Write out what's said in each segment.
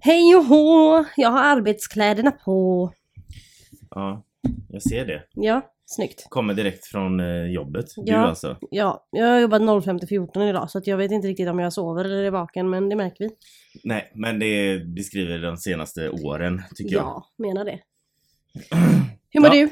Hej och hå! Jag har arbetskläderna på. Ja, jag ser det. Ja, snyggt. Kommer direkt från eh, jobbet. Du Ja. alltså. Ja, jag har jobbat 05 till 14 idag så att jag vet inte riktigt om jag sover eller är vaken men det märker vi. Nej, men det beskriver de senaste åren tycker jag. Ja, menar det. Hur mår Ja. du?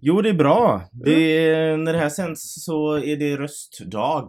Jo, det är bra. Det Mm. är, när det här sänds så är det röstdag.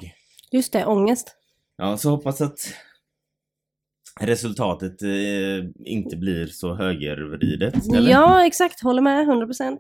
Just det, ångest. Ja, så hoppas att resultatet eh, inte blir så högervridet. Eller? Ja, exakt. Håller med. 100%.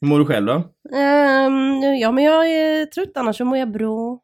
Hur mår du själv då? Um, ja, men jag är trött annars så mår jag bra.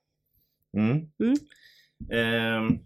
Mm. Mm. Ehm,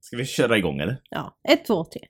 ska vi köra igång eller? Ja, ett, två, tre.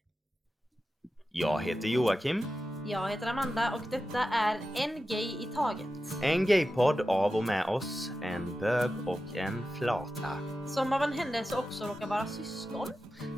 Jag heter Joakim. Jag heter Amanda och detta är En Gay i Taget. En gaypodd av och med oss, en bög och en flata. Som av en händelse också råkar vara syskon.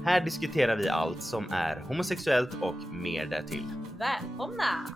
Här diskuterar vi allt som är homosexuellt och mer därtill. Välkomna!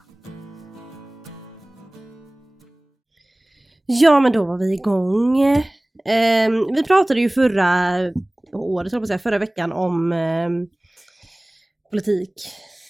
Ja, men då var vi igång. Ehm, vi pratade ju förra året, jag på säga, förra veckan om ehm, politik.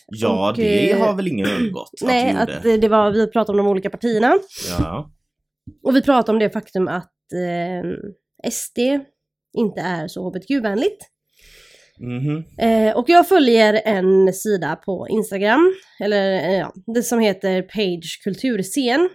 Ja, Och, det eh, har väl ingen undgått att Nej, att eh, det var, vi pratade om de olika partierna. Ja. Och vi pratade om det faktum att eh, SD inte är så hbtq-vänligt. Mhm. Eh, och jag följer en sida på Instagram, eller eh, ja, det som heter Page Kulturscen.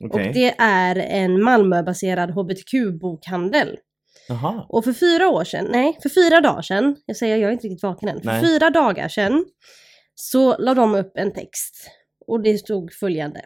Okej. Och det är en Malmöbaserad hbtq-bokhandel. Jaha. Och för fyra år sedan, nej för fyra dagar sedan, jag säger jag är inte riktigt vaken än, för Nej. fyra dagar sedan så la de upp en text och det stod följande.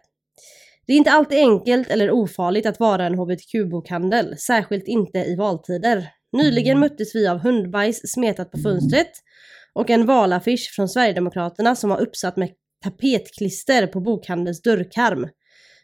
Det är inte alltid enkelt eller ofarligt att vara en hbtq-bokhandel, särskilt inte i valtider. Nyligen Mm. möttes vi av hundbajs smetat på fönstret och en valaffisch från Sverigedemokraterna som var uppsatt med tapetklister på bokhandelns dörrkarm.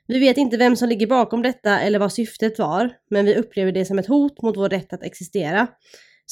Vi vet inte vem som ligger bakom detta eller vad syftet var, men vi upplever det som ett hot mot vår rätt att existera.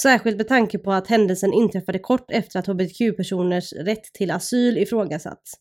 Särskilt med tanke på att händelsen inträffade kort efter att hbtq-personers rätt till asyl ifrågasatts.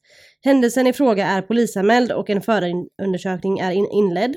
Händelsen i fråga är polisanmäld och en förundersökning är in- inledd.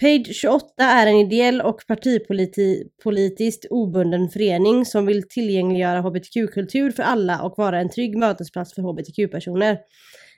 Page 28 är en ideell och partipolitiskt obunden förening som vill tillgängliggöra hbtq-kultur för alla och vara en trygg mötesplats för hbtq-personer.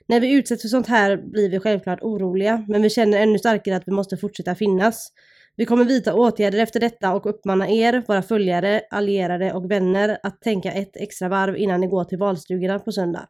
När vi utsätts för sånt här blir vi självklart oroliga, men vi känner ännu starkare att vi måste fortsätta finnas. Vi kommer vidta åtgärder efter detta och uppmana er, våra följare, allierade och vänner att tänka ett extra varv innan ni går till valstugorna på söndag.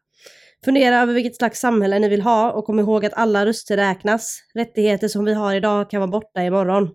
Fundera över vilket slags samhälle ni vill ha och kom ihåg att alla röster räknas. Rättigheter som vi har idag kan vara borta imorgon.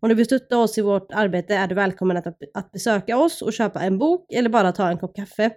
Om du vill stötta oss i vårt arbete är du välkommen att, att besöka oss och köpa en bok eller bara ta en kopp kaffe.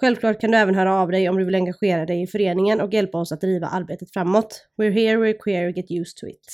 Självklart kan du även höra av dig om du vill engagera dig i föreningen och hjälpa oss att driva arbetet framåt. We're here, we're queer, get used to it.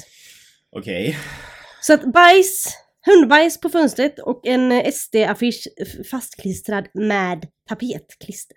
Okej. Så att bajs, hundbajs på fönstret och en eh, SD-affisch fastklistrad med tapetklister.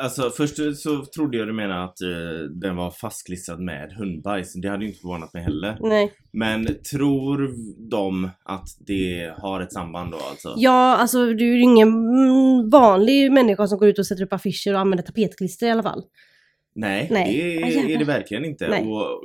Alltså först så trodde jag du menade att eh, den var fastklistrad med hundbajs. Det hade ju inte förvånat mig heller. Nej. Men tror de att det har ett samband då alltså? Ja, alltså du är ju ingen vanlig människa som går ut och sätter upp affischer och använder tapetklister i alla fall. Nej, Nej. det Ah, är, är det verkligen inte. Nej. Och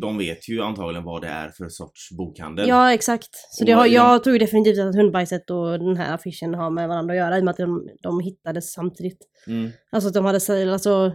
de vet ju antagligen vad det är för sorts bokhandel. Ja, exakt. Så det har, jag- tror definitivt att hundbajset och den här affischen har med varandra att göra i och med att de, de hittades samtidigt. Mm. Alltså att de hade, alltså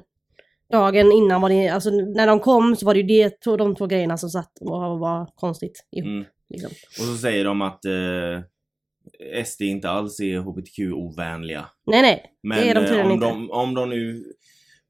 dagen innan var det, alltså när de kom så var det ju det, de två grejerna som satt och var konstigt ihop. Mm. Liksom. Och så säger de att eh, SD inte alls är HBTQ-ovänliga. Nej, nej. Men Det är de eh, tydligen om, inte. de, om de nu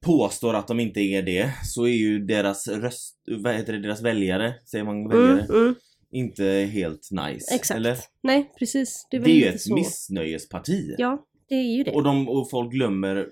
påstår att de inte är det så är ju deras röst, vad heter det, deras väljare, säger man väljare, Mm, mm, inte helt nice. exakt. Eller? Nej, precis. Det är ju ett så. missnöjesparti. Ja, det är ju det. Och, de, och folk glömmer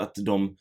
att de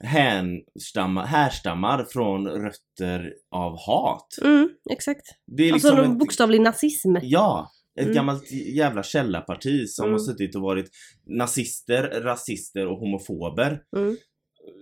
härstammar, härstammar från rötter av hat. Mm, exakt. Det är Alltså liksom ett, bokstavlig nazism. Ja! Ett Mm. gammalt jävla källarparti som Mm. har suttit och varit nazister, rasister och homofober. Mm.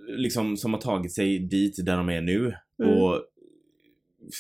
Liksom som har tagit sig dit där de är nu. Mm. Och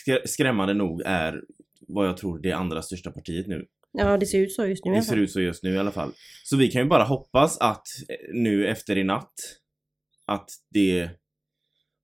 skrä- skrämmande nog är vad jag tror det andra största partiet nu. Ja, det ser ut så just nu Det ser ut så just nu i alla fall. Så vi kan ju bara hoppas att eh, nu efter i natt att det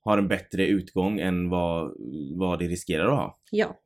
har en bättre utgång än vad, vad det riskerar att ha. Ja.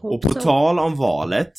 Och på Hopp så. tal om valet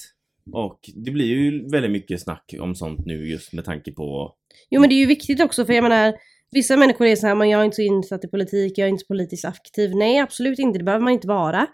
Och det blir ju väldigt mycket snack om sånt nu just med tanke på... Jo men det är ju viktigt också för jag menar Vissa människor är så här, men jag är inte så insatt i politik, jag är inte så politiskt aktiv. Nej absolut inte, det behöver man inte vara.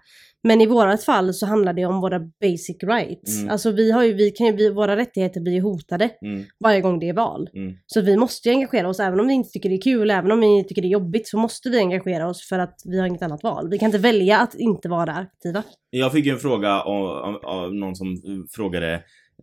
Men i vårat fall så handlar det om våra basic rights. Mm. Alltså vi har ju, vi kan ju, vi, våra rättigheter blir hotade Mm, varje gång det är val. mm. Så vi måste ju engagera oss, även om vi inte tycker det är kul, även om vi tycker det är jobbigt, så måste vi engagera oss för att vi har inget annat val. Vi kan inte välja att inte vara aktiva. Jag fick ju en fråga av, av, av någon som eh, frågade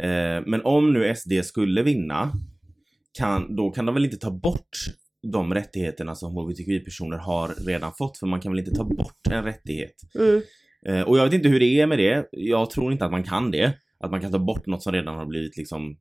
eh, Men om nu SD skulle vinna kan, Då kan de väl inte ta bort de rättigheterna som hbtqi-personer har redan fått för man kan väl inte ta bort en rättighet. Mm. Eh, och jag vet inte hur det är med det. Jag tror inte att man kan det. Att man kan ta bort något som redan har blivit liksom mm,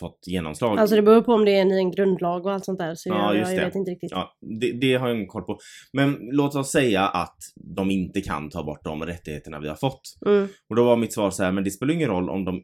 fått genomslag. Alltså det beror på om det är i en grundlag och allt sånt där, så Ja, jag, jag det. vet inte riktigt. Ja, det, det har jag ingen koll på. Men låt oss säga att de inte kan ta bort de rättigheterna vi har fått. Mm. Och då var mitt svar så här, men det spelar ingen roll om de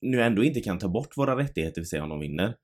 nu ändå inte kan ta bort våra rättigheter, vi säger om de vinner.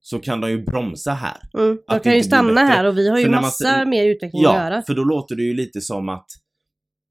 Så kan de ju bromsa här. Mm. De Att kan ju stanna här och vi har ju man massa ser- mer utveckling att Ja, göra. för då låter det ju lite som att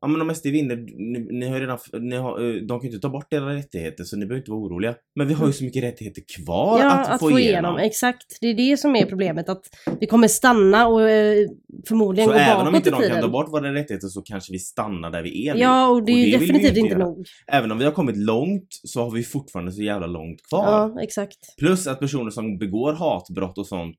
Ja men om SD vinner, ni, ni har redan, ni har, eh, de kan ju inte ta bort era rättigheter så ni behöver inte vara oroliga. Men vi har ju så mycket rättigheter kvar Ja, att, få igenom. Exakt. Det är det som är problemet. Att vi kommer stanna och eh, förmodligen Så gå även bakåt om inte i de kan tiden. ta bort våra rättigheter så kanske vi stannar där vi är nu. Ja, och det är Och ju det ju definitivt inte inte göra. nog. Även om vi har kommit långt så har vi fortfarande så jävla långt kvar. Ja, exakt. Plus att personer som begår hatbrott och sånt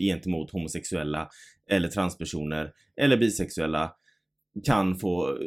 gentemot homosexuella eller transpersoner eller bisexuella kan få,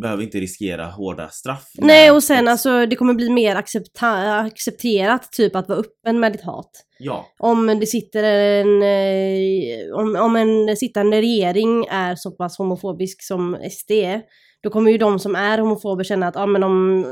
behöver inte riskera hårda straff. Nej, och sen alltså det kommer bli mer accepta- accepterat typ att vara öppen med ditt hat. Ja, Om det sitter en, eh, om, om en sittande regering är så pass homofobisk som SD är, då kommer ju de som är homofober känna att ah, men om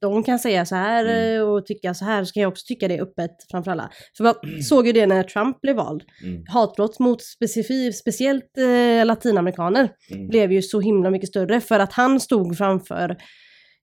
de kan säga så här Mm. eh, och tycka så här så kan jag också tycka det öppet framför alla. För man såg ju det när Trump blev vald. mm, Hatbrott mot specif- speciellt eh, latinamerikaner mm. blev ju så himla mycket större för att han stod framför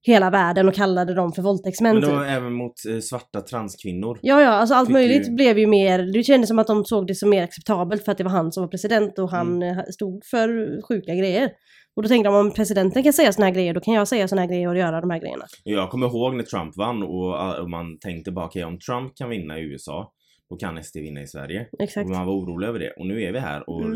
hela världen och kallade dem för våldtäktsmän. Men det typ. var även mot eh, svarta transkvinnor. Ja, ja, alltså allt möjligt ju- blev ju mer, det kändes som att de såg det som mer acceptabelt för att det var han som var president och han Mm. stod för sjuka grejer. Och då tänkte de om presidenten kan säga såna här grejer, då kan jag säga såna här grejer och göra de här grejerna. Jag kommer ihåg när Trump vann och, eh, och man tänkte bara okej om Trump kan vinna i USA då kan SD vinna i Sverige. Exakt. Och man var orolig över det. Och nu är vi här och Mm.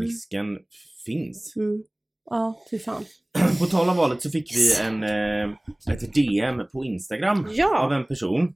risken finns. Mm. Ja, fy fan. På tal om valet så fick vi en, eh, ett DM på Instagram Ja. av en person.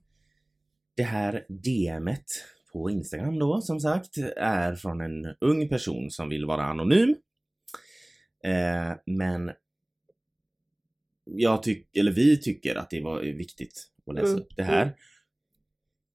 Det här DMet på Instagram då som sagt är från en ung person som vill vara anonym. Eh, men jag tycker, eller vi tycker att det var viktigt att läsa Mm, upp det här.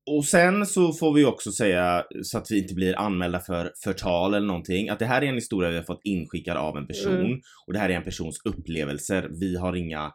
Och sen så får vi också säga, så att vi inte blir anmälda för förtal eller någonting, att det här är en historia vi har fått inskickad av en person Mm. och det här är en persons upplevelser. Vi har inga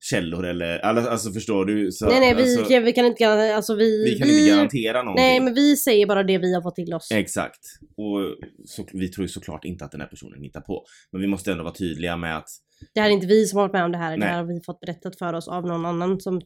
källor eller, alltså, förstår du? Så, nej, nej, vi, alltså, kan, vi kan inte garantera, alltså vi... vi kan inte garantera någonting. Nej, men vi säger bara det vi har fått till oss. Exakt. Och så, vi tror ju såklart inte att den här personen hittar på. Men vi måste ändå vara tydliga med att Det här är inte vi som har varit med om det här, det Nej. här har vi fått berättat för oss av någon annan som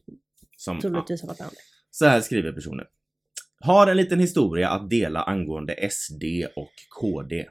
som, ja, troligtvis har varit med om det. Så här skriver personen. Har en liten historia att dela angående SD och KD.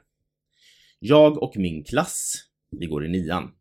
Jag och min klass, vi går i nian,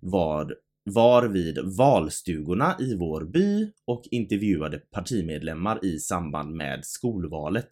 var, var vid valstugorna i vår by och intervjuade partimedlemmar i samband med skolvalet.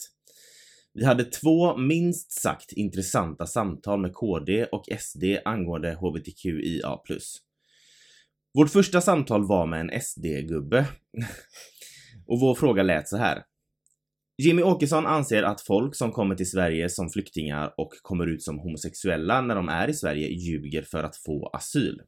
Vi hade två minst sagt intressanta samtal med KD och SD angående HBTQIA+. Vårt första samtal var med en SD-gubbe. Och vår fråga lät så här. Jimmy Åkesson anser att folk som kommer till Sverige som flyktingar och kommer ut som homosexuella när de är i Sverige ljuger för att få asyl.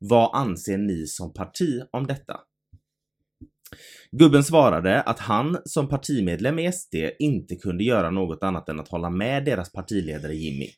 Vad anser ni som parti om detta? Gubben svarade att han som partimedlem i SD inte kunde göra något annat än att hålla med deras partiledare Jimmy.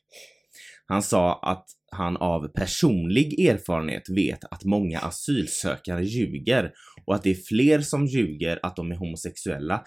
Han sa att han av personlig erfarenhet vet att många asylsökare ljuger och att det är fler som ljuger att de är homosexuella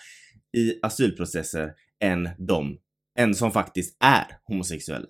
i asylprocesser än de än som faktiskt är homosexuella.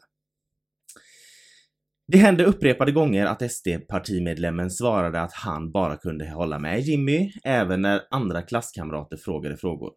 Det hände upprepade gånger att SD-partimedlemmen svarade att han bara kunde hålla med Jimmy, även när andra klasskamrater frågade frågor.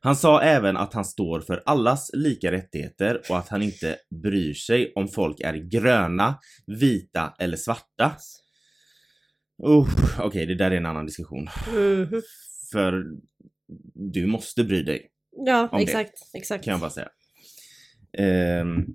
Han sa även att han står för allas lika rättigheter och att han inte bryr sig om folk är gröna, vita eller svarta. Uh, Okej, det där är en annan diskussion. Mhm. För du måste bry dig, Ja, Om det. exakt. Exakt. kan jag bara säga. Ehm,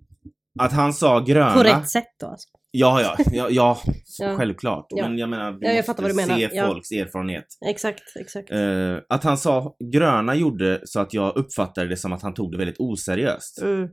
att han sa gröna... På rätt sätt då alltså. Ja, ja, ja, ja, Ja. självklart. Ja. Men jag menar, du Ja, jag måste menar. se Ja. folks erfarenhet. Exakt, exakt. Eh, att han sa gröna gjorde så att jag uppfattade det som att han tog det väldigt oseriöst. Mm.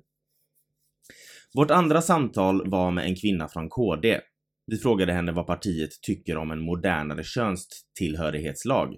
Vårt andra samtal var med en kvinna från KD. Vi frågade henne vad partiet tycker om en modernare könstillhörighetslag.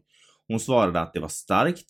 Hon svarade att det var starkt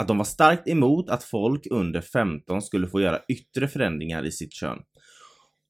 att de var starkt emot att folk under 15 skulle få göra yttre förändringar i sitt kön.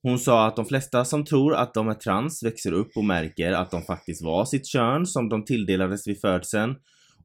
Hon sa att de flesta som tror att de är trans växer upp och märker att de faktiskt var sitt kön som de tilldelades vid födseln.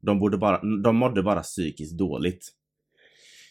De, borde bara, de mådde bara psykiskt dåligt.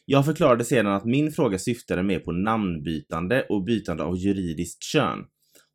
Jag förklarade sedan att min fråga syftade mer på namnbytande och bytande av juridiskt kön.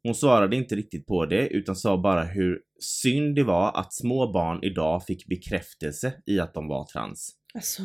Hon svarade inte riktigt på det utan sa bara hur synd det var att små barn idag fick bekräftelse i att de var trans. Alltså,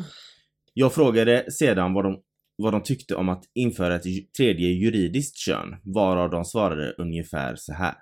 Jag frågade sedan vad de, vad de tyckte om att införa ett tredje juridiskt kön, varav de svarade ungefär så här.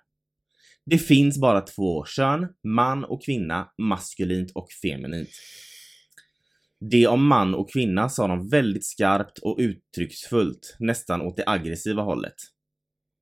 Det finns bara två kön, man och kvinna, maskulint och feminint. Det om man och kvinna sa de väldigt skarpt och uttrycksfullt, nästan åt det aggressiva hållet.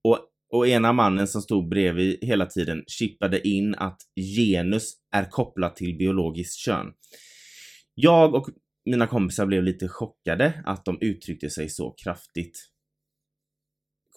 Och, och ena mannen som stod bredvid hela tiden chippade in att genus är kopplat till biologiskt kön. Jag och mina kompisar blev lite chockade att de uttryckte sig så kraftigt.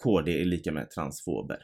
KD är lika med transfober.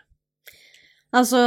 alltså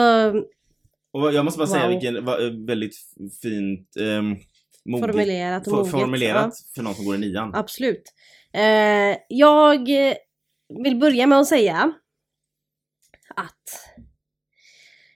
Och jag måste bara säga Wow. vilken va, väldigt fint um, formulerat och for, moget. formulerat för någon som går i nian. Ja, absolut. Eh, jag vill börja med att säga att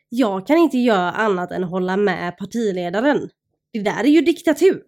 jag kan inte göra annat än hålla med partiledaren. Det där är ju diktatur.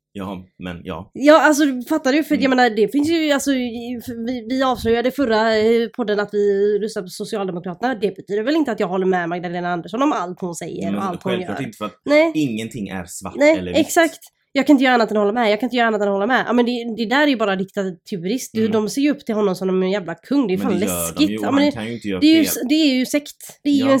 Ja, men ja. Ja, alltså fattar du? För Mm. jag menar, det finns ju, alltså, vi, vi avslöjade förra eh, podden att vi röstar på Socialdemokraterna. Det betyder väl inte att jag håller med Magdalena Andersson om allt hon säger Men och allt hon självklart gör. inte för att Nej, ingenting är svart nej, eller vitt. exakt. Jag kan inte göra annat än hålla med, jag kan inte göra annat än hålla med. Ja men det, det där är ju bara diktaturiskt. Mm. De ser ju upp till honom som en jävla kung, det är Men fan det läskigt. de ju, ja, men det, kan ju inte göra det, är ju, det är ju sekt. Det är ju Ja. en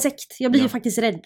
sekt. Jag blir Ja. ju faktiskt rädd.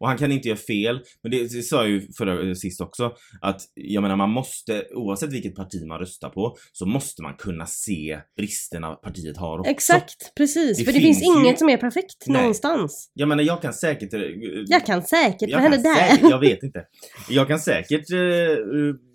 Och han kan inte göra fel. Men det, det sa jag ju förra, sist också. Att jag menar man måste, oavsett vilket parti man röstar på, så måste man kunna se bristerna partiet har också. Exakt, precis. Det För det finns finns ju- inget som är perfekt Nej. någonstans. Jag menar jag kan säkert... eh, Jag kan säkert, jag vad hände där? Säkert, jag vet inte. Jag kan säkert eh,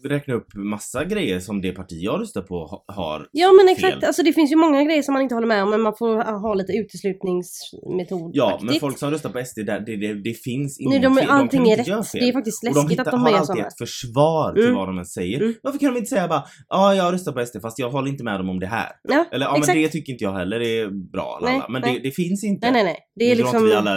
räkna upp massa grejer som det parti jag röstar på ha, har. Ja men exakt, fel. alltså det finns ju många grejer som man inte håller med om men man får ha lite uteslutningsmetod Ja, faktiskt. men folk som röstar på SD, där, det, det, det finns Nej, ingenting. de, allting kan är rätt. fel. Det är faktiskt de läskigt hittar, att de har gör alltid sådana. ett försvar till Mm. vad de än säger. Mm. Varför kan de inte säga bara ja, jag röstar på SD fast jag håller inte med dem om det här. Ja, Eller ja, exakt. men det tycker inte jag heller är bra. Nej. Men nej. Det, det finns inte. Nej nej nej. Det är nu drar liksom... inte vi alla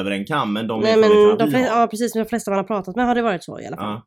över en kam, men de Nej men de flesta, har. ja precis, de flesta man har pratat med har det varit så i alla fall. Ja.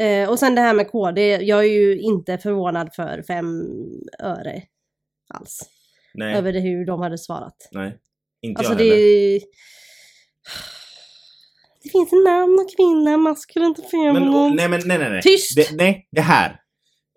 Eh, och sen det här med KD, jag är ju inte förvånad för fem öre alls. Nej, Över det hur de hade svarat. nej. Inte Alltså jag det... heller. Det finns en man och kvinna, maskulint och feminint. nej men nej nej nej. Tyst! Det, nej, det här.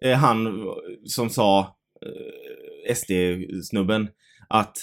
Eh, han som sa, eh, SD-snubben, att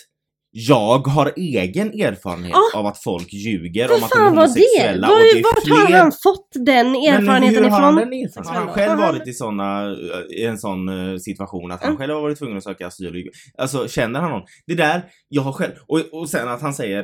jag har egen erfarenhet Ah! av att folk ljuger Vad om att de är fan var det? homosexuella. Var, det vart har fler- han fått den erfarenheten har han ifrån? den erfarenheten? Har han Har själv varit i, såna, i en sån eh, situation att han Mm. själv har varit tvungen att söka asyl? Alltså känner han någon? Det där, jag har själv, och, och sen att han säger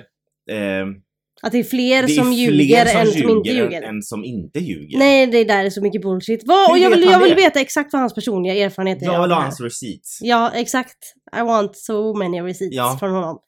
eh, Att det är fler det är som fler ljuger som än som inte ljuger än, än som inte ljuger. Nej, det där är så mycket bullshit. Vad? Och jag vill, jag vill veta exakt vad hans personliga erfarenheter är Jag vill ha hans receipts. Ja, exakt. I want so many receipts Ja. från honom.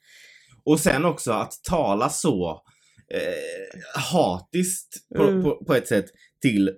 Och sen också att tala så eh, hatiskt på, Mm. på, på ett sätt till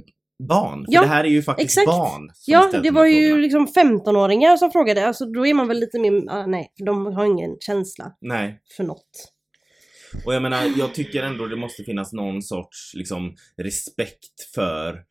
barn. För Ja, det här är ju faktiskt exakt. barn Ja, det de var ju frågorna. liksom 15-åringar som frågade. Alltså då är man väl lite mer, ah, nej, de har ingen känsla Nej. för något. Och jag menar, jag tycker ändå det måste finnas någon sorts liksom respekt för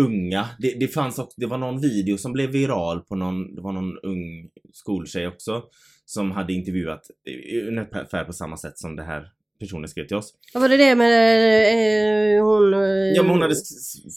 unga. Det, det fanns också, det var någon video som blev viral på någon, det var någon ung skoltjej också som hade intervjuat eh, ungefär på samma sätt som det här personen skrev till oss. Vad var det det med eh, hon... eh, Ja men hon hade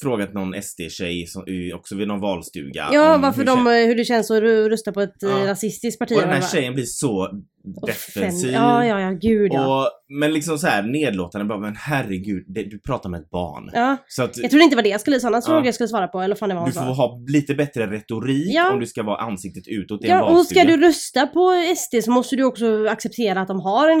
frågat någon SD-tjej eh, också vid någon valstuga. Ja, varför hur de, eh, hur det känns att rösta på ett eh, Ja. rasistiskt parti. Och den här tjejen blir så defensiv. Ja, ja, ja, gud ja. Och, men liksom så här nedlåtande, bara men herregud, det, du pratar med ett barn. ja. Så att Jag trodde inte det var det jag skulle, Sannas Ja. fråga jag skulle svara på, eller fan det var du får ha lite bättre retorik Ja. om du ska vara ansiktet utåt i en Ja, och ska du rösta på SD så måste du också acceptera att de har en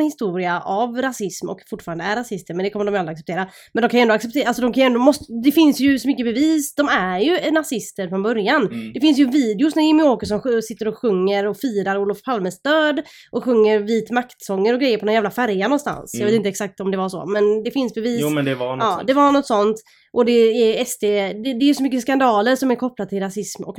historia av rasism och fortfarande är rasister, men det kommer de ju aldrig acceptera. Men de kan ju ändå acceptera, alltså de kan ju ändå, måste, det finns ju så mycket bevis, de är ju nazister från början. Mm. Det finns ju videos när Jimmy Åkesson sitter och sjunger och firar Olof Palmes död och sjunger vit maktsånger och grejer på någon jävla färja någonstans. Jag vet Mm. inte exakt om det var så, men det finns bevis. Jo men det var något Ja, sånt. det var något sånt. Och det är SD, det, det är så mycket skandaler som är kopplat till rasism och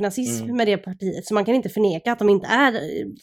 nazism Mm. med det partiet. Så man kan inte förneka att de inte är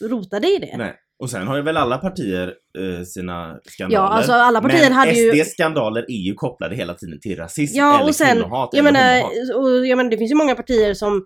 rotade i det. Nej. Och sen har ju väl alla partier eh, sina skandaler. Ja, alltså alla partier men hade ju- SDs skandaler är ju kopplade hela tiden till rasism Ja, eller och sen, kvinnohat jag menar, homohat. och jag menar, det finns ju många partier som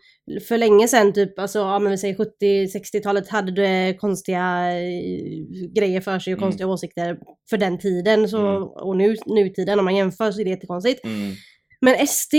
för länge sedan, typ, alltså, ja men vi säger 70-60-talet, hade det konstiga eh, grejer för sig och Mm. konstiga åsikter för den tiden. Så, Mm. Och nu, nutiden, om man jämför så är det jättekonstigt. Mm. Men SD,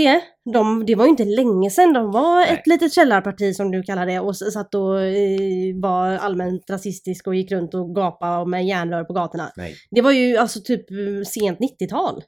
de, det var ju inte länge sedan de var Nej. ett litet källarparti som du kallar det och satt och eh, var allmänt rasistisk och gick runt och gapade med järnrör på gatorna. Nej. Det var ju alltså typ eh, sent 90-tal.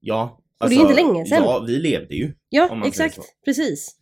Ja. Och det är inte länge sedan. Ja, vi levde ju. Ja, exakt. Precis.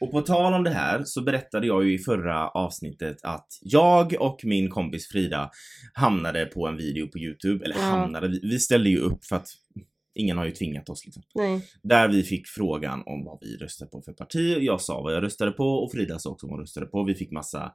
Och på tal om det här så berättade jag ju i förra avsnittet att jag och min kompis Frida hamnade på en video på Youtube. Eller Ja. hamnade, vi, vi ställde ju upp för att ingen har ju tvingat oss liksom. Nej. Där vi fick frågan om vad vi röstade på för parti. Jag sa vad jag röstade på och Frida sa också vad hon röstade på. Vi fick massa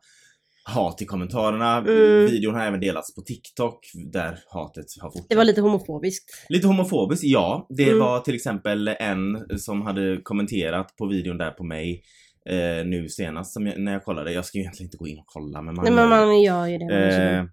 hat i kommentarerna. Mm. Videon har även delats på TikTok där hatet har fortsatt. Det var lite homofobiskt. Lite homofobiskt, ja. Det Mm. var till exempel en som hade kommenterat på videon där på mig eh, nu senast som jag, när jag kollade. Jag ska ju egentligen inte gå in och kolla men man, Nej men man gör ju det. Eh.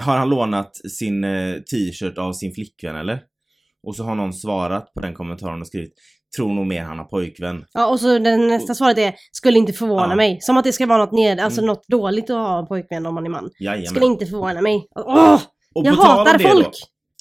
Har han lånat sin eh, t-shirt av sin flickvän eller? Och så har någon svarat på den kommentaren och skrivit Tror nog mer han har pojkvän. Ja och så den nästa svaret är, skulle inte förvåna Ja. mig. Som att det ska vara något ned, alltså Mm. något dåligt att ha en pojkvän om man är man. Jajamän. Skulle inte förvåna mig. Åh! Och jag hatar folk! Då,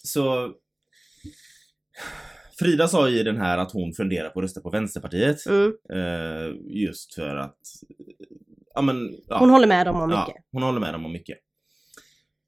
så Frida sa i den här att hon funderar på att rösta på Vänsterpartiet. Mm. Eh, just för att... Ja men... Ja, Hon håller med dem om ja, mycket. hon håller med dem om mycket.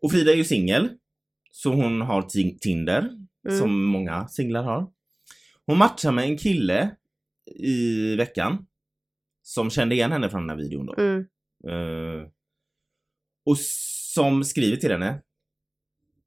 Och Frida är ju singel. Så hon har ti- Tinder. Mm. Som många singlar har. Hon matchar med en kille i veckan. Som kände igen henne från den här videon då. Mm. Eh, och som skriver till henne.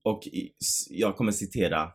Och jag kommer citera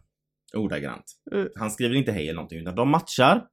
ordagrant. Mm. Han skriver inte hej eller någonting utan de matchar.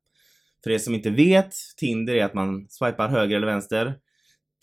För er som inte vet, Tinder är att man swipar höger eller vänster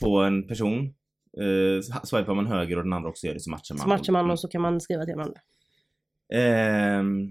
på en person. Uh, swipar man höger och den andra också gör det så matchar man. Så matchar man och så kan man skriva till varandra. Ehm,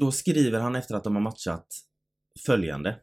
då skriver han efter att de har matchat följande.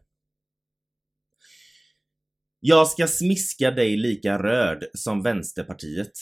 Jag ska smiska dig lika röd som Vänsterpartiet.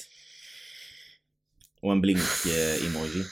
Och en blink-emoji.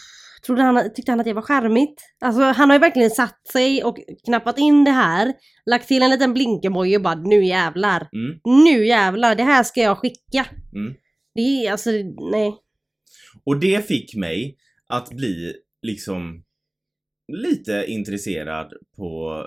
Trodde han, tyckte han att det var charmigt? Alltså han har ju verkligen satt sig och knappat in det här. Lagt till en liten blinkeboy och bara nu jävlar. Mm, Nu jävlar, det här ska jag skicka. mm. Det är alltså, nej. Och det fick mig att bli liksom lite intresserad på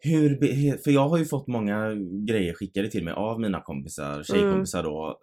hur, be- för jag har ju fått många grejer skickade till mig av mina kompisar, tjejkompisar då,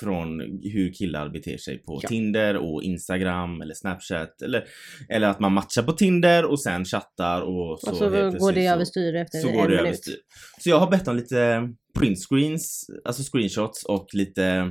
från hur killar beter sig på Ja. Tinder och Instagram eller Snapchat eller, eller att man matchar på Tinder och sen chattar och så Och så går det överstyr efter så en går det minut. överstyr. Så jag har bett om lite printscreens, alltså screenshots och lite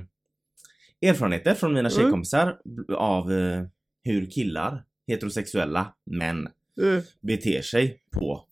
erfarenheter från mina Mm. tjejkompisar av eh, hur killar, heterosexuella män, Mm. beter sig på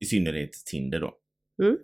i synnerhet Tinder då. Mm.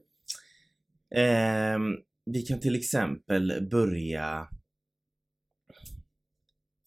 Ehm, vi kan till exempel börja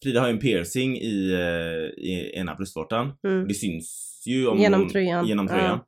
Frida har ju en piercing i, eh, i ena bröstvårtan. Mm. Det syns ju om Genom hon, tröjan. Genom Ja. tröjan.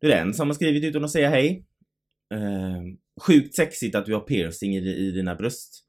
Det är den som har skrivit utan att säga hej. Eh, sjukt sexigt att du har piercing i, i dina bröst.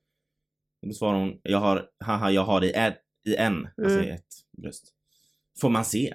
Då svarar hon, jag har, haha jag har i, ett, i en, alltså i Mm. ett bröst. Får man se?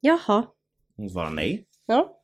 Jaha. Hon svarar nej. Ja.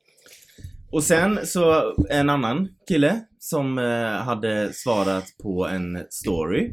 Och sen så en annan kille som eh, hade svarat på en story.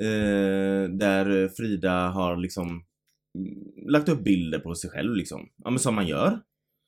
Eh, där Frida har liksom mm, lagt upp bilder på sig själv liksom. Ja men som man gör.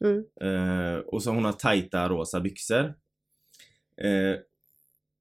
Mm. Eh, och så hon har tajta rosa byxor. Eh,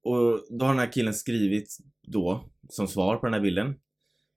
och då har den här killen skrivit då, som svar på den här bilden.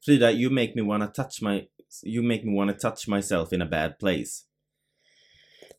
Frida, you make me wanna touch my... You make me wanna touch myself in a bad place.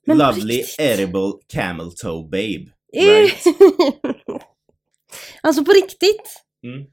Men Lovely riktigt? edible camel toe babe. Right? alltså på riktigt? Mm.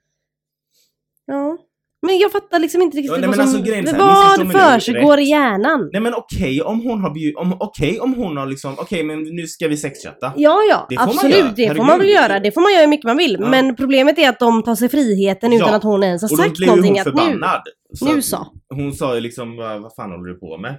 Ja. Men jag fattar liksom inte riktigt Ja, nej, vad men som... alltså, grejen här, vad nu försiggår i hjärnan? Nej men okej om hon har bjudit, om, okej om hon har liksom, okej men nu ska vi sexchatta. Ja, ja, Det absolut. Det får man väl göra. Det får man göra hur mycket man vill. Ja. Men problemet är att de tar sig friheten utan Ja. att hon ens har Och då sagt någonting. hon Att nu, förbannad. nu att så. Hon sa ju liksom, vad, vad fan håller du på med?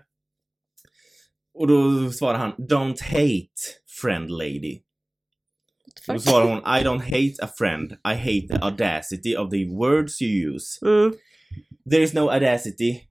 Och då svarar han, don't hate friend lady. Då svarar hon, I don't hate a friend, I hate the audacity of the words you use. Mm. There is no audacity.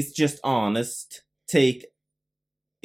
It's just honest take.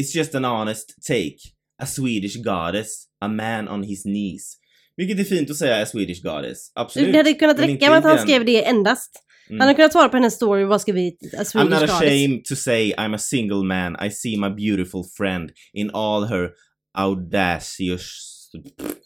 It's just an honest take. A Swedish goddess. A man on his knees. Vilket är fint att säga, a Swedish goddess. Absolut. Det hade kunnat räcka med att han skrev det endast. Mm. Han hade kunnat svara på hennes story och bara skrivit a I'm not goddess. ashamed to say I'm a single man. I see my beautiful friend in all her audacious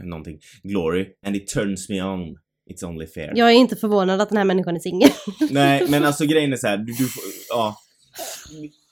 någonting glory and it turns me on. It's only fair. Jag är inte förvånad att den här människan är singel. Nej, men alltså grejen är så här, du, du får- ja.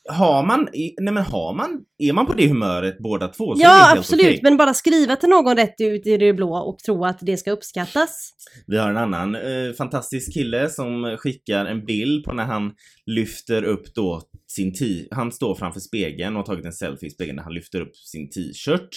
Har man, nej men har man, är man på det humöret båda två så är det ja, helt absolut. okej. Men bara skriva till någon rätt ut i det blå och tro att det ska uppskattas. Vi har en annan eh, fantastisk kille som skickar en bild på när han lyfter upp då sin t Han står framför spegeln och har tagit en selfie i spegeln där han lyfter upp sin t-shirt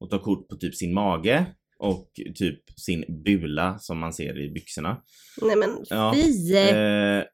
och tar kort på typ sin mage och typ sin bula som man ser i byxorna. Nej men Ja, fy! Eh,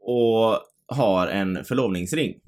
och har en förlovningsring.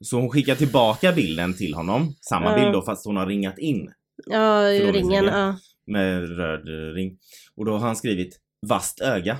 Så hon skickar tillbaka bilden till honom, samma Ja. bild då fast hon har ringat in ja, ringen. förlovningsringen. Ja. med röd ring. Och då har han skrivit vasst öga.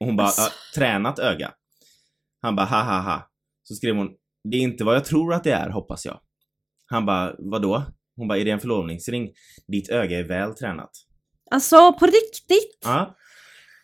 Och hon bara, Alltså. "Ja, tränat öga. Han bara, ha ha ha. Så skrev hon, det är inte vad jag tror att det är hoppas jag. Han bara, vadå? Hon bara, är det en förlovningsring? Ditt öga är väl tränat. Alltså på riktigt? Ja.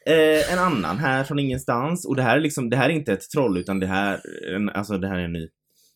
Eh, en annan här från ingenstans och det här är liksom, det här är inte ett troll utan det här, en, alltså det här är en ny.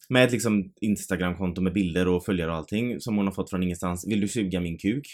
Med ett liksom Instagramkonto med bilder och följare och allting som hon har fått från ingenstans. Vill du suga min kuk?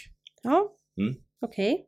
Ja. Mm. Okej.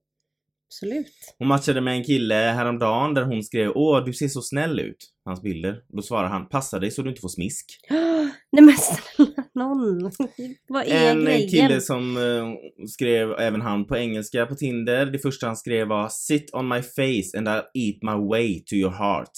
Absolut. Hon matchade med en kille häromdagen där hon skrev Åh, du ser så snäll ut. Hans bilder. Då svarar han Passa dig så du inte får smisk. Nej men snälla någon. Vad är En grejen? kille som eh, skrev, även han på engelska på Tinder. Det första han skrev var Sit on my face and I'll eat my way to your heart.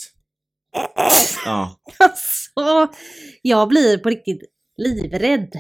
Ja. Alltså, jag blir på riktigt livrädd.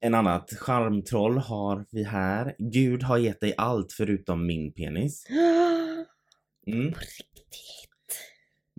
En annat charmtroll har vi här. Gud har gett dig allt förutom min penis. Mm. På riktigt.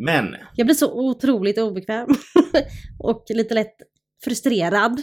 Men, Jag blir så otroligt obekväm. och lite lätt frustrerad.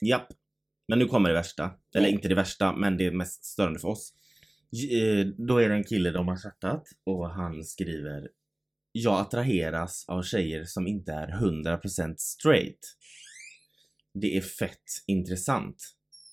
japp. Men nu kommer det värsta. Eller inte det värsta, men det mest störande för oss. Eh, Då är det en kille de har chattat och han skriver Jag attraheras av tjejer som inte är 100% straight. Det är fett intressant.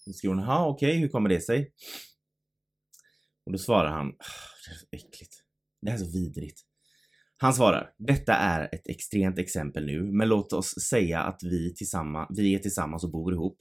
Då skriver hon, ja okej, hur kommer det sig? Och då svarar han, "Ah, det är så äckligt. Det här är så vidrigt. Han svarar, detta är ett extremt exempel nu, men låt oss säga att vi, tillsammans, vi är tillsammans och bor ihop.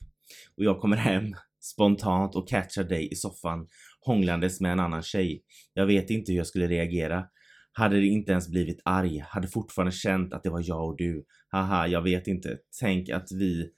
Och jag kommer hem spontant och catchar dig i soffan hånglandes med en annan tjej. Jag vet inte hur jag skulle reagera. Hade det inte ens blivit arg, hade fortfarande känt att det var jag och du. Haha, jag vet inte. Tänk att vi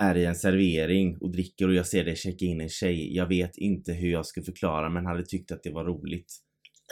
är i en servering och dricker och jag ser dig checka in en tjej. Jag vet inte hur jag skulle förklara men hade tyckt att det var roligt.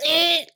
Eh,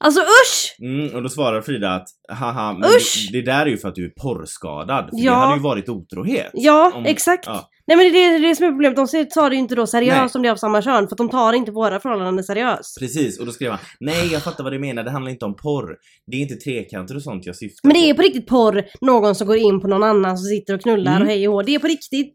Alltså usch! Mm, och då svarar Frida att haha, men Usch! det, det där är ju för att du är porrskadad. För Ja. det hade ju varit otrohet. Ja, Om- exakt. ja. Nej men det är det som är problemet. De ser- tar det ju inte då seriöst Nej. om det är av samma kön. För att de tar inte våra förhållanden seriöst. Precis, och då skrev han Nej jag fattar vad du menar, det handlar inte om porr. Det är inte trekanter och sånt jag syftar Men det är på. på riktigt porr, någon som går in på någon annan som sitter och knullar Mm. och hej och hå. Det är på riktigt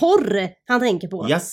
porr han tänker på. Yes,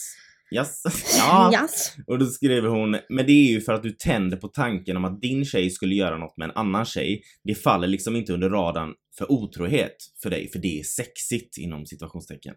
yes, ja. Yes. Och då skrev hon, men det är ju för att du tänder på tanken om att din tjej skulle göra något med en annan tjej. Det faller liksom inte under radarn för otrohet för dig, för det är sexigt inom situationstecken.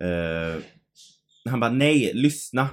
Eh, han bara, nej, lyssna.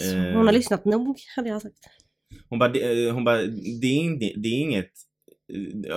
Eh, Hon har lyssnat nog, hade jag sagt. Hon bara, det, eh, hon bara, det är, det är inget eh,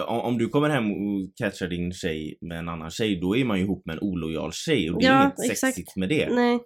om om du kommer hem och catchar din tjej med en annan tjej, då är man ju ihop med en olojal tjej och det är Ja, inget exakt. sexigt med det. Nej.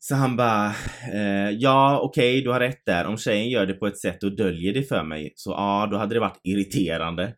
Så han bara, eh, ja okej du har rätt där. Om tjejen gör det på ett sätt och döljer det för mig, så ja då hade det varit irriterande.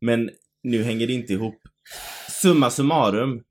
Men nu hänger det inte ihop. Summa summarum.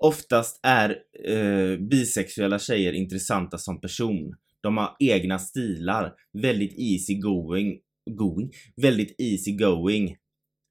Oftast är eh, bisexuella tjejer intressanta som person. De har egna stilar, väldigt easy going, going väldigt easy going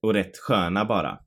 och rätt sköna bara.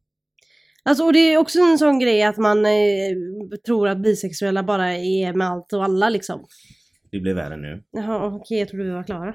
Alltså och det är också en sån grej att man eh, tror att bisexuella bara är med allt och alla liksom. Det blir värre nu. Jaha okej jag trodde vi var klara.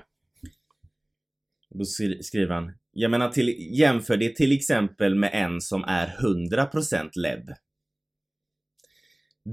Då skri- skriver han, jag menar till, jämför det till exempel med en som är 100% lebb.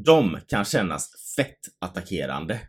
De kan kännas fett attackerande.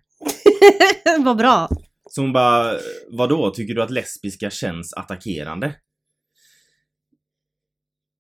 Vad bra. Så hon bara, vadå, tycker du att lesbiska känns attackerande?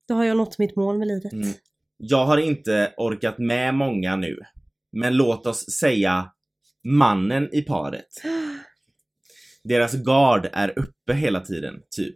Då har jag nått mitt mål med livet. Mm. Jag har inte orkat med många nu. Men låt oss säga mannen i paret. Deras gard är uppe hela tiden, typ.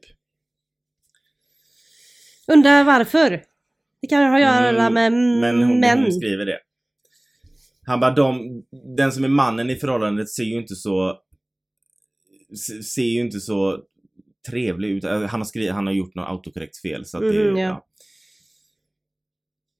Undrar varför? Det kan ha att göra Mm, med Men hon, män. hon skriver det. Han bara, de, den som är mannen i förhållandet ser ju inte så ser ju inte så trevlig ut. Eh, Han har, skrivit, han har gjort något autokorrekt fel så att det, Mhm, ja. ja.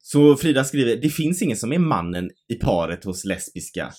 Så Frida skriver, det finns ingen som är mannen i paret hos lesbiska.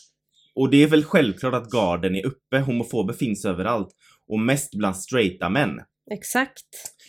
Och det är väl självklart att garden är uppe, homofober finns överallt. Och mest bland straighta män. Exakt.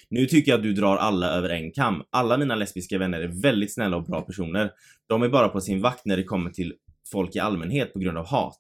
Nu tycker jag att du drar alla över en kam. Alla mina lesbiska vänner är väldigt snälla och bra personer. De är bara på sin vakt när det kommer till folk i allmänhet på grund av hat.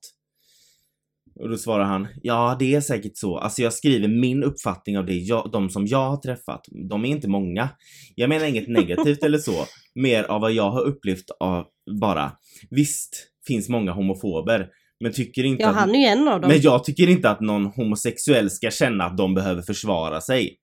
Och då svarar han, ja det är säkert så. Alltså jag skriver min uppfattning av det, jag, de som jag har träffat. De är inte många. Jag menar inget negativt eller så. Mer av vad jag har upplevt av bara. Visst finns många homofober. Men tycker inte Ja att... han är ju en av dem. Men jag tycker inte att någon homosexuell ska känna att de behöver försvara sig.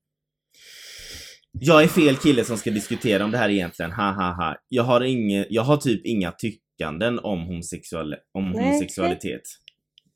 Jag är fel kille som ska diskutera om det här egentligen, ha ha ha. Jag har, inge, jag har typ inga tyckanden om, homosexual, om Nej, homosexualitet.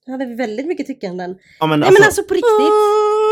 Då hade vi väldigt mycket tyckanden. Ja, men Nej men alltså på riktigt.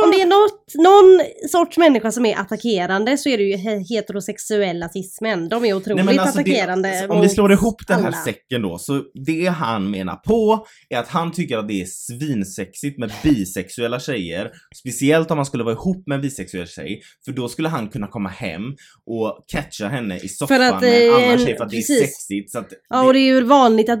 Om det är något, någon sorts människa som är attackerande så är det ju he- heterosexuella cismen. De är otroligt Nej, alltså attackerande. det, om vi slår ihop den här alla. säcken då, så det han menar på är att han tycker att det är svinsexigt med bisexuella tjejer. Speciellt om man skulle vara ihop med en bisexuell tjej. För då skulle han kunna komma hem och catcha henne i soffan För att, med en eh, annan tjej för att det är precis. sexigt. Att Ja och det är ju vanligt att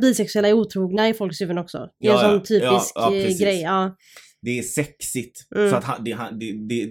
bisexuella är otrogna i folks huvuden också. Det är Ja, en sån typisk Ja, ja, eh, precis. grej. Ja. Det är sexigt. Mm. Så att han, det, han, det, det,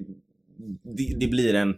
det, det blir en,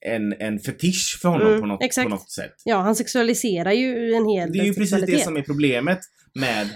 en, en fetisch för honom Mm, på, något, på något sätt. ja, han sexualiserar ju en hel Det är ju precis det som är problemet med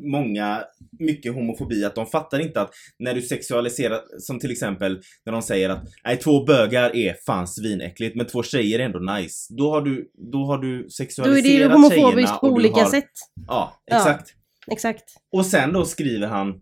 många, mycket homofobi, att de fattar inte att när du sexualiserar, som till exempel när de säger att nej två bögar är fan svinäckligt men två tjejer är ändå nice. Då har du, då har du Då är det sexualiserat ju tjejerna homofobiskt på olika har, sätt. Ja, Ja. exakt. Exakt. Och sen då skriver han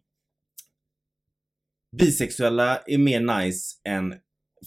Bisexuella är mer nice än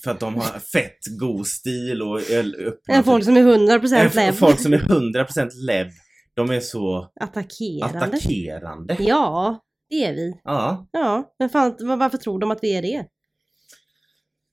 för att de har fett god stil och öppna. En folk som är 100% Än läbb. folk som är 100% lebb. De är så Attackerande. attackerande. Ja, det är vi. Ja. Ja, men fan, var- varför tror de att vi är det?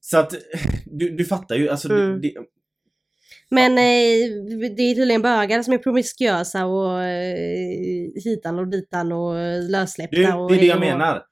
Så att du, du fattar ju, alltså Mm. det, Men eh, det är tydligen bögar som är promiskuösa och eh, hitan och ditan och lössläppta det, och det är det jag och menar.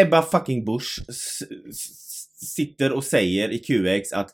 Ebba fucking Busch sitter och säger i QX att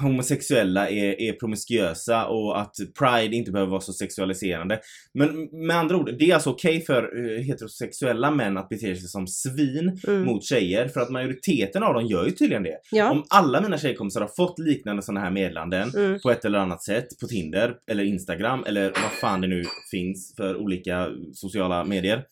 homosexuella är, är promiskuösa och att Pride inte behöver vara så sexualiserande. Men med andra ord, det är alltså okej för eh, heterosexuella män att bete sig som svin Mm. mot tjejer för att majoriteten av dem gör ju tydligen det. Ja. Om alla mina tjejkompisar har fått liknande sådana här meddelanden Mm. på ett eller annat sätt på Tinder eller Instagram eller vad fan det nu finns för olika sociala medier.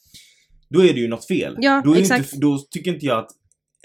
Då är det ju något fel. Ja, då, exakt. Inte, då tycker inte jag att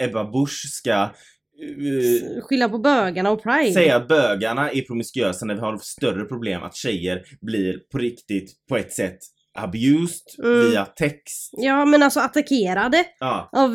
Ebba Busch ska eh, Skylla på bögarna och Pride. säga att bögarna är promiskuösa när vi har större problem att tjejer blir på riktigt på ett sätt abused Mm. via text. Ja men alltså attackerade Ja. av,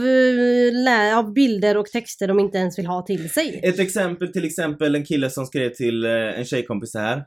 lä- av bilder och texter de inte ens vill ha till sig. Ett exempel till exempel en kille som skrev till eh, en tjejkompis här.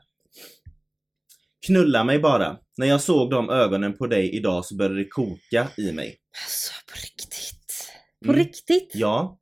Knulla mig bara. När jag såg de ögonen på dig idag så började det koka i mig. Alltså på riktigt. På Mm. riktigt? Ja.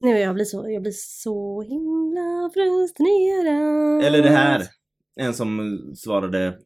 Nej, jag blir så, jag blir så himla frustrerad. Eller det här. En som svarade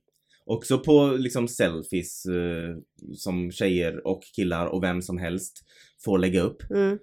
också på liksom selfies eh, som tjejer och killar och vem som helst får lägga upp. Mm.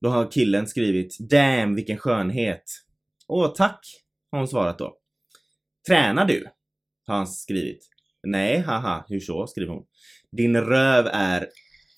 Då har killen skrivit Damn vilken skönhet. Åh tack, har hon svarat då. Tränar du? Har han skrivit. Nej, haha, hur så? skriver hon. Din röv är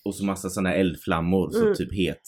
och så massa såna eldflammor, så Mm. typ het.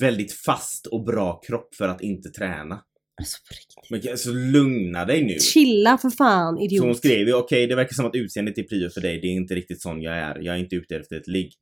Väldigt fast och bra kropp för att inte träna. Alltså på riktigt. Men alltså lugna dig nu. Chilla för fan Så hon idiot. skrev ju okej det verkar som att utseendet är prio för dig, det är inte riktigt sån jag är. Jag är inte ute efter ett ligg.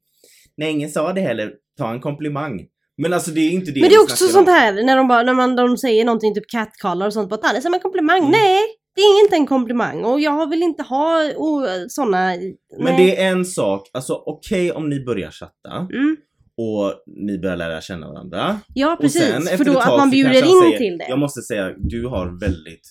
Nej ingen sa det heller, ta en komplimang. Men alltså det är inte det Men det är också sånt om. här när de, bara, när man, de säger någonting typ catcallar och sånt på att det som en komplimang. Mm. Nej! Det är inte en komplimang och jag vill inte ha oh, såna... Men det är en sak, alltså okej om ni börjar chatta Mm. och ni börjar lära känna varandra. Ja precis, sen, för då att man bjuder in säger, till det. Jag måste säga, du har väldigt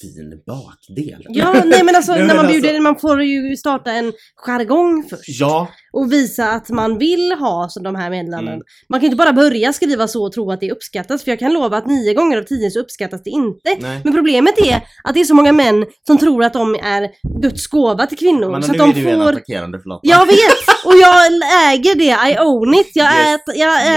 fin bakdel. Ja, nej men alltså Nej, när men man alltså- bjuder in, man får ju starta en jargong först. Ja, Och visa att man vill ha så de här meddelanden. Mm. Man kan inte bara börja skriva så och tro att det uppskattas, för jag kan lova att nio gånger av tio så uppskattas det inte. nej. Men problemet är att det är så många män som tror att de är Guds gåva till kvinnor. Men så nu att är de du en får... attackerande flata. Jag vet! Och jag äger det, I own it. Jag är, Yes. jag är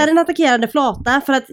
Yes. en attackerande flata för att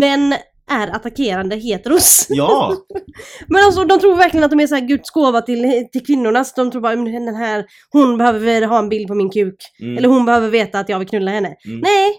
män är attackerande heteros. Ja! Men alltså de tror verkligen att de är så här Guds gåva till, till kvinnorna. Så de tror bara "Men den här, hon behöver ha en bild på min kuk. Mm. Eller hon behöver veta att jag vill knulla henne. Mm. Nej!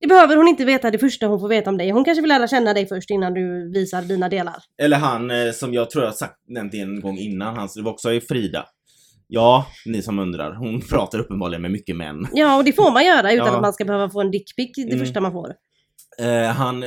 Det behöver hon inte veta det första hon får veta om dig. Hon kanske vill lära känna dig först innan du visar dina delar. Eller han eh, som jag tror jag sagt, nämnt en gång innan, han det var också Frida. Ja, ni som undrar. Hon pratar uppenbarligen med mycket män. Ja, och det får man göra utan Ja. att man ska behöva få en dickpic det Mm. första man får. Eh, han,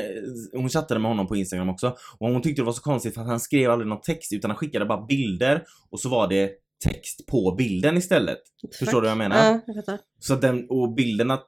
hon chattade med honom på Instagram också och hon tyckte det var så konstigt för att han skrev aldrig någon text utan han skickade bara bilder och så var det text på bilden istället. Förstår du vad jag menar? Ja, jag fattar. Så den, och bilderna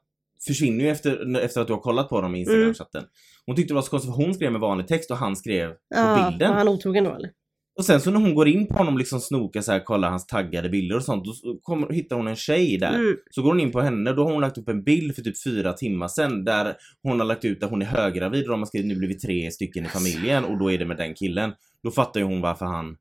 försvinner ju efter, efter att du har kollat på dem i Instagram-chatten. Hon tyckte det var så konstigt för hon skrev med vanlig text och han skrev på Ja, bilden. var han otrogen då eller? Och sen så när hon går in på honom liksom snokar så här, kollar hans taggade bilder och sånt, då kommer, hittar hon en tjej där. Mm. Så går hon in på henne, då har hon lagt upp en bild för typ fyra timmar sedan där hon har lagt ut där hon är höggravid och de har skrivit nu blir vi tre stycken i familjen och då är det med den killen. Då fattar ju hon varför han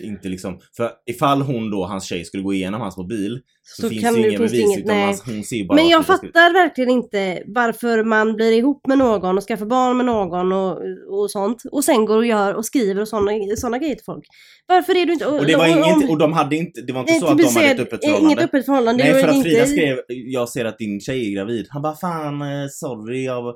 inte liksom, för ifall hon då, hans tjej, skulle gå igenom hans mobil så, Så finns ju det- det bevis inget- utan nej. hon ser ju bara Men jag fattar verkligen inte varför man blir ihop med någon och skaffar barn med någon och, och sånt. Och sen går och gör och skriver och såna, såna grejer till folk. Varför är du inte... Och det var inget, och de hade inte, det var inte Nej, så att de hade ett öppet eh, Inget förhållande. öppet förhållande. Nej det för var att inte... Frida skrev, jag ser att din tjej är gravid. Han bara fan eh, sorry jag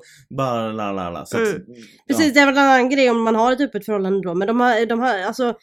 bara la la la. Så att, Mm. Precis, det är väl en annan grej om man har ett öppet förhållande då. Men de har, de har alltså...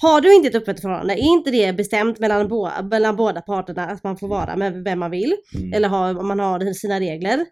Har du inte ett öppet förhållande, är inte det bestämt mellan, bo, mellan båda parterna att man får vara med vem man vill? Mm. Eller ha, om man har sina regler.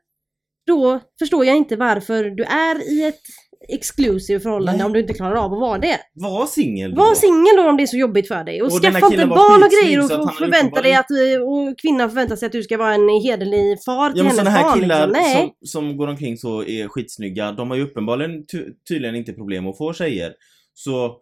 Då förstår jag inte varför du är i ett exclusive förhållande Nej. om du inte klarar av att vara det. Var singel då. Var singel då om det är så jobbigt för dig. Och, Och skaffa inte barn och grejer och, och förvänta dig att och kvinnan förväntar sig att du ska vara en hederlig far till Ja men hennes här barn. killar liksom. Nej. som, som går omkring så är skitsnygga, de har ju uppenbarligen ty tydligen inte problem att få tjejer. Så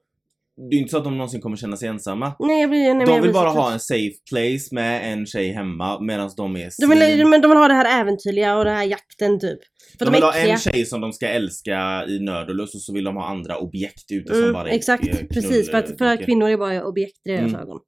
det är inte så att de någonsin kommer känna sig ensamma. Nej, jag blir, nej, de jag vill bara ha en safe place med en tjej hemma medan de är De vill, de vill ha det här äventyrliga och det här jakten typ. För de de, vill ha en tjej som de ska älska i nöd och lust och så vill de ha andra objekt ute som Mm, bara är exakt, knull- precis. För att, för att kvinnor är bara objekt i deras Mm. ögon.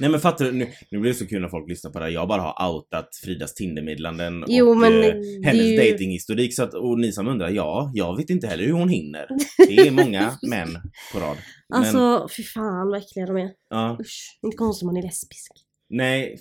Nej men fattar du, nu, nu blir det så kul när folk lyssnar på det här. Jag bara har outat Fridas Tindermeddelanden Jo, och men eh, hennes ju- datinghistorik så att, och ni som undrar, ja, jag vet inte heller hur hon hinner. Det är många män på rad. Men, Alltså, fy fan vad äckliga de är. ja, Usch, inte konstigt om man är lesbisk. nej,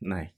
nej.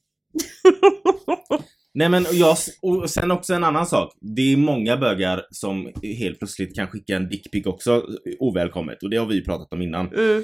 Nej men jag, och sen också en annan sak. Det är många bögar som helt plötsligt kan skicka en dickpic också ovälkommet och det har vi ju pratat om innan. Mm.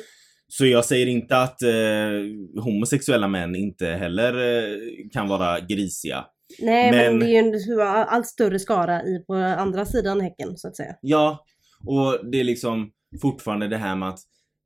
Så jag säger inte att eh, homosexuella män inte heller eh, kan vara grisiga. Nej, men, Men- det är ju en allt större skara i på andra sidan häcken så att säga. Ja, och det är liksom fortfarande det här med att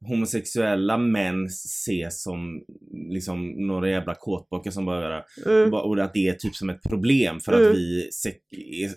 homosexuella män ses som liksom några jävla kåtbockar som bara Mm. Och att det är typ som ett problem för Mm. att vi se-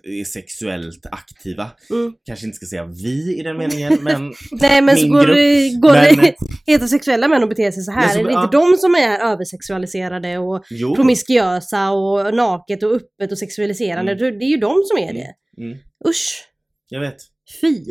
är, sexuellt aktiva. Mm. Kanske inte ska säga vi i den meningen men Nej men så går, grupp. går Men- heterosexuella män och beter sig så här. Ja, så- är det inte de som är översexualiserade och jo. promiskuösa och naket och öppet och sexualiserande? Mm. Det är ju de som är det. Mm, Usch! jag vet. Fy!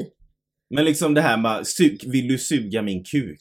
Men liksom det här med sug, vill du suga min kuk?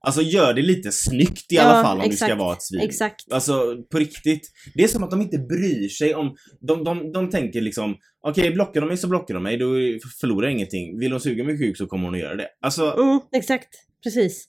Alltså gör det lite snyggt i Ja, alla fall om du ska exakt, vara ett svin. Exakt. Alltså på riktigt. Det är som att de inte bryr sig om... De, de, de tänker liksom okej blockar de mig så blockar de mig, då förlorar jag ingenting. Vill de suga min kuk så kommer hon att göra det. Alltså, Mm, exakt. Precis.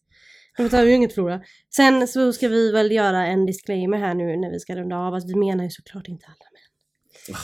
Har vi ju inget att förlora. Sen så ska vi väl göra en disclaimer här nu när vi ska runda av att vi menar ju såklart inte alla män.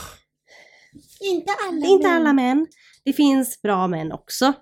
Inte alla Inte alla män. Det finns bra män också.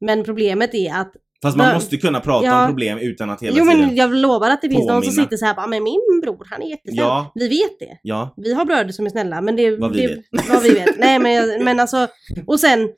Men problemet är att fast man måste kunna prata ja. om problem utan att hela Jo tiden... men jag lovar att det finns någon som påminna. sitter så här bara, men min bror han är jättesnäll. Ja. Vi vet det. Ja, Vi har bröder som är snälla men det... Vad vi det, vet. Vad vi vet. Nej men, men alltså, och sen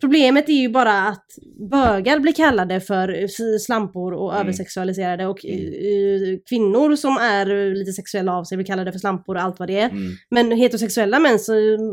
Problemet är ju bara att bögar blir kallade för slampor och Mm. översexualiserade och Mm. eh, kvinnor som är lite sexuella av sig blir kallade för slampor och allt vad det är. mm. Men heterosexuella män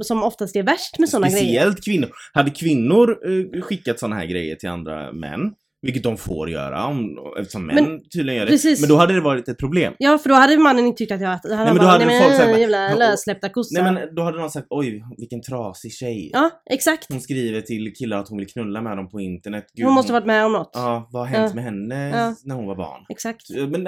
som oftast är värst med sådana grejer. Speciellt kvinnor. Hade kvinnor eh, skickat såna här grejer till andra män, vilket de får göra om, eftersom män Men- tydligen gör det, precis. men då hade det varit ett problem. Ja för då hade mannen inte tyckt att jag... Han men hade då bara, hade nej folk men sagt bara, jävla "Ja, lössläppta kossa. Nej men då hade någon sagt oj vilken trasig tjej. Ja exakt. Hon skriver till killar att hon vill knulla med dem på internet. Gud, Hon måste varit med om något. Ja, vad har hänt Ja. med henne Ja. när hon var barn? Exakt. Men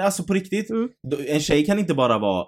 alltså på riktigt, Mm. en tjej kan inte bara vara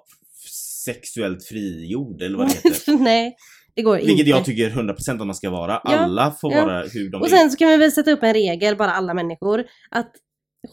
sexuellt frigjord eller vad det heter. nej, det går Vilket inte. jag tycker 100% att man ska vara. Ja, Alla får ja. vara hur de Och vill. sen så kan vi väl sätta upp en regel, bara alla människor, att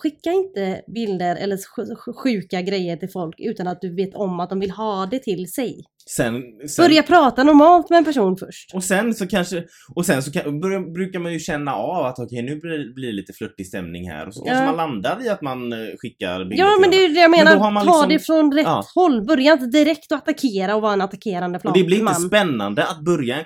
skicka inte bilder eller sj- sj- sjuka grejer till folk utan att du vet om att de vill ha det till sig. Sen, sen, Börja prata normalt med en person först. Och sen så kanske, och sen så kan, brukar man ju känna av att okej nu blir, blir det lite flörtig stämning här och så Ja. kanske man landar i att man eh, skickar bilder Ja men det är det jag Men menar, man ta liksom- det från rätt Ja. håll. Börja inte direkt att attackera och vara en attackerande Och flat det blir inte man. spännande att börja en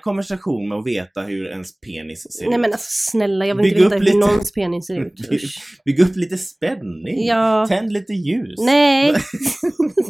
konversation med att veta hur ens penis ser Nej ut. men alltså snälla, jag vill Bygg inte veta hur lite- någons penis ser ut. Bygg-. Bygg upp lite spänning. Ja. Tänd lite ljus. Nej,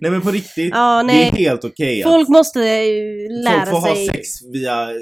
Nej men på riktigt. ja Det är helt okej Folk att måste lära folk får sig. ha sex via eh,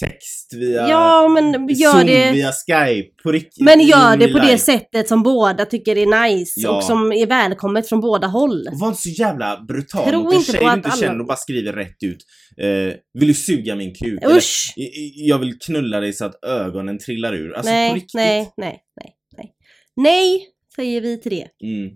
text, via Ja men gör Zoom, det. via Skype. På riktigt. Men gör det på det live. sättet som båda tycker är nice Ja. och som är välkommet från båda håll. Var inte så jävla brutal Tro mot en tjej på du inte alla- känner och bara skriver rätt ut. Eh, vill du suga min kuk? Eller, Usch! "I- i- jag vill knulla dig så att ögonen trillar ur. Alltså på nej, riktigt. nej, nej, nej, nej. Nej, säger vi till det. Mm.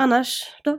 Annars då?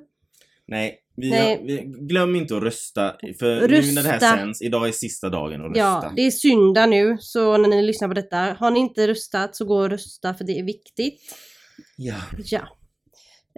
Nej, vi, Nej. Har, vi glöm inte att rösta. För nu när det här Rösta. sänds, idag är sista dagen att rösta. Ja, det är söndag nu, så när ni lyssnar på detta, har ni inte röstat så gå och rösta för det är viktigt. ja. Ja.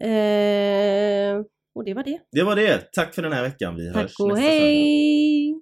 Eh, och det var det. Det var det. Tack för den här veckan. Vi hörs Tack och nästa söndag. hej!